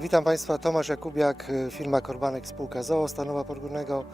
Witam Państwa, Tomasz Jakubiak, y, firma Korbanek Spółka ZOO Stanowa Podgórnego.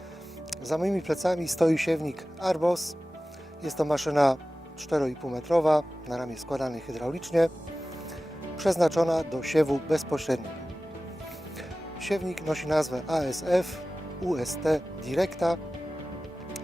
Za moimi plecami stoi siewnik Arbos. Jest to maszyna 4,5 metrowa, na ramię składanej hydraulicznie, przeznaczona do siewu bezpośredniego. Siewnik nosi nazwę ASF UST Directa.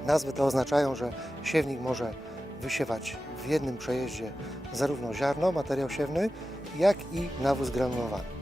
Nazwy te oznaczają, że siewnik może wysiewać w jednym przejeździe zarówno ziarno, materiał siewny, jak i nawóz granulowany.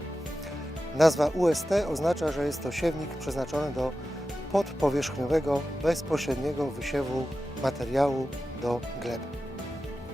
Nazwa UST oznacza, że jest to siewnik przeznaczony do podpowierzchniowego, bezpośredniego wysiewu materiału do gleby.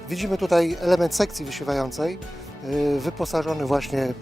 Widzimy tutaj element sekcji wysiewającej, yy, wyposażony właśnie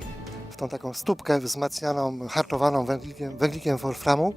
w tą taką stópkę wzmacnianą, hartowaną węglikiem, węglikiem wolframu,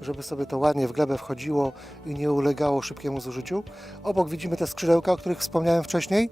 żeby sobie to ładnie w glebę wchodziło i nie ulegało szybkiemu zużyciu. Obok widzimy te skrzydełka, o których wspomniałem wcześniej.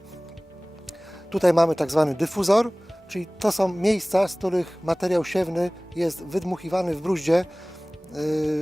Tutaj mamy tak zwany dyfuzor, czyli to są miejsca, z których materiał siewny jest wydmuchiwany w bruździe yy,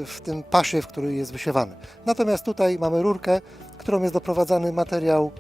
w tym pasie, w który jest wysiewany. Natomiast tutaj mamy rurkę, którą jest doprowadzany materiał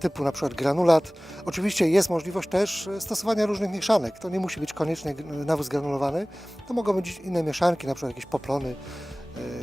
typu na przykład granulat. Oczywiście jest możliwość też stosowania różnych mieszanek. To nie musi być koniecznie g- nawóz granulowany. To mogą być inne mieszanki, na przykład jakieś poplony,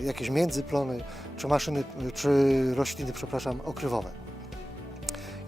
jakieś międzyplony, czy maszyny, czy rośliny, przepraszam, okrywowe.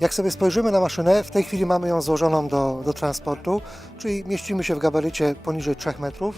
Jak sobie spojrzymy na maszynę, w tej chwili mamy ją złożoną do, do transportu, czyli mieścimy się w gabarycie poniżej 3 metrów.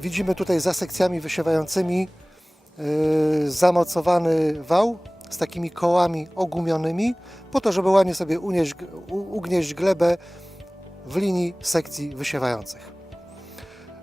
Widzimy tutaj za sekcjami wysiewającymi yy, zamocowany wał z takimi kołami ogumionymi, po to, żeby ładnie sobie unieść, ugnieść glebę w linii sekcji wysiewających.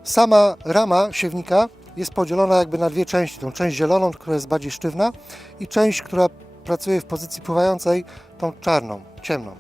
Sama rama siewnika jest podzielona jakby na dwie części. Tą część zieloną, która jest bardziej sztywna i część, która pracuje w pozycji pływającej, tą czarną, ciemną.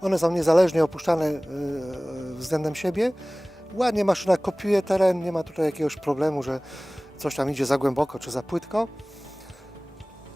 One są niezależnie opuszczane yy, względem siebie. Ładnie maszyna kopiuje teren, nie ma tutaj jakiegoś problemu, że coś tam idzie za głęboko czy za płytko.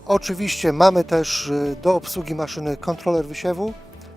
Oczywiście mamy też yy, do obsługi maszyny kontroler wysiewu,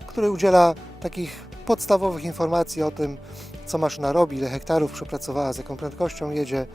który udziela takich podstawowych informacji o tym, co maszyna robi, ile hektarów przepracowała, z jaką prędkością jedzie.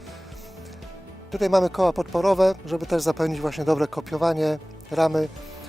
Tutaj mamy koła podporowe, żeby też zapewnić właśnie dobre kopiowanie ramy.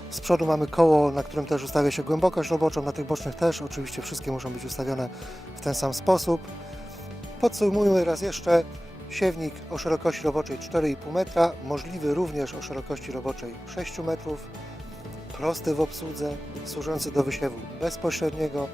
Z przodu mamy koło, na którym też ustawia się głębokość roboczą, na tych bocznych też. Oczywiście wszystkie muszą być ustawione w ten sam sposób. Podsumujmy raz jeszcze. Siewnik o szerokości roboczej 4,5 metra, możliwy również o szerokości roboczej 6 metrów, prosty w obsłudze, służący do wysiewu bezpośredniego,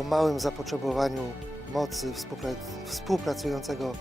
o małym zapotrzebowaniu mocy współpra- współpracującego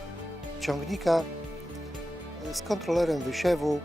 ciągnika, z kontrolerem wysiewu,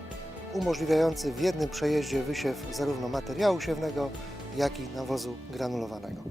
umożliwiający w jednym przejeździe wysiew zarówno materiału siewnego, jak i nawozu granulowanego.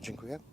Dziękuję.